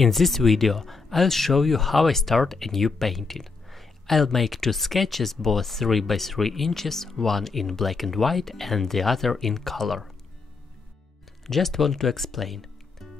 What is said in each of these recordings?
In this video, I'll show you how I start a new painting. I'll make two sketches both 3 by 3 inches, one in black and white and the other in color. Just want to explain.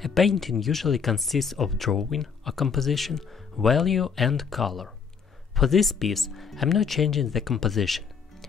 A painting usually consists of drawing, a composition, value and color. For this piece, I'm not changing the composition.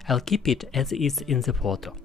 I'll keep it as is in the photo.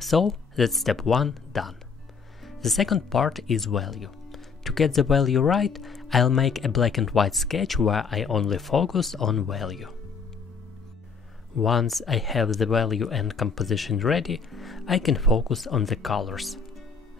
So that's step 1 done. The second part is value. To get the value right, I'll make a black and white sketch where I only focus on value. Once I have the value and composition ready, I can focus on the colors.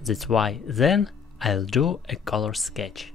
That's why then I'll do a color sketch.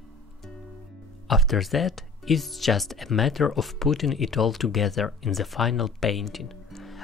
After that, it's just a matter of putting it all together in the final painting.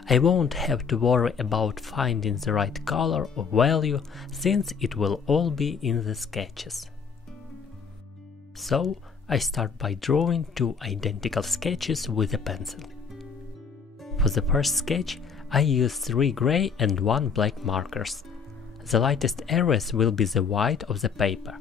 I won't have to worry about finding the right color or value, since it will all be in the sketches. So I start by drawing two identical sketches with a pencil. For the first sketch, I use three gray and one black markers. The lightest areas will be the white of the paper.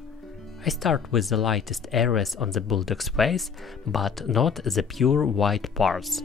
I start with the lightest areas on the bulldog's face, but not the pure white parts.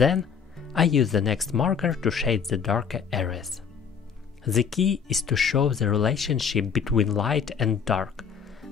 Then I use the next marker to shade the darker areas. The key is to show the relationship between light and dark.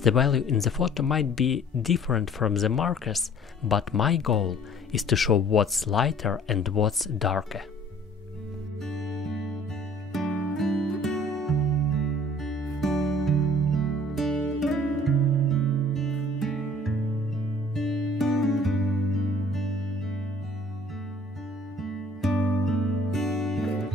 The value in the photo might be different from the markers, but my goal is to show what's lighter and what's darker.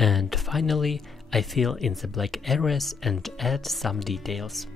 And finally, I fill in the black areas and add some details.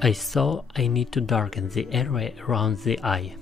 I saw I need to darken the area around the eye.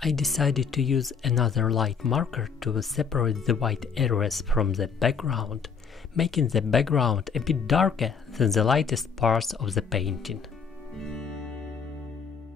I decided to use another light marker to separate the white areas from the background, making the background a bit darker than the lightest parts of the painting.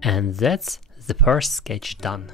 And that's the first sketch done.